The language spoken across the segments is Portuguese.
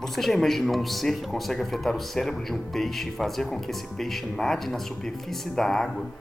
Você já imaginou um ser que consegue afetar o cérebro de um peixe e fazer com que esse peixe nade na superfície da água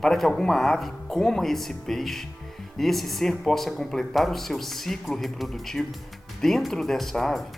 para que alguma ave coma esse peixe e esse ser possa completar o seu ciclo reprodutivo dentro dessa ave?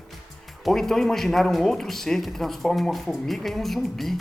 Ou então imaginar um outro ser que transforma uma formiga em um zumbi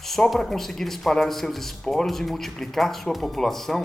só para conseguir espalhar os seus esporos e multiplicar sua população?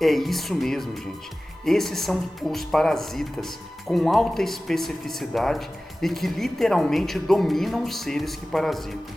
É isso mesmo, gente. Esses são os parasitas com alta especificidade e que literalmente dominam os seres que parasitam.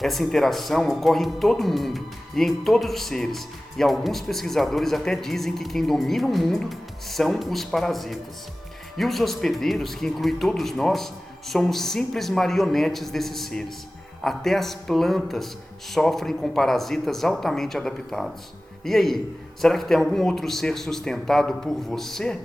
Essa interação ocorre em todo mundo e em todos os seres, e alguns pesquisadores até dizem que quem domina o mundo são os parasitas. E os hospedeiros, que inclui todos nós, somos simples marionetes desses seres. Até as plantas sofrem com parasitas altamente adaptados. E aí, será que tem algum outro ser sustentado por você?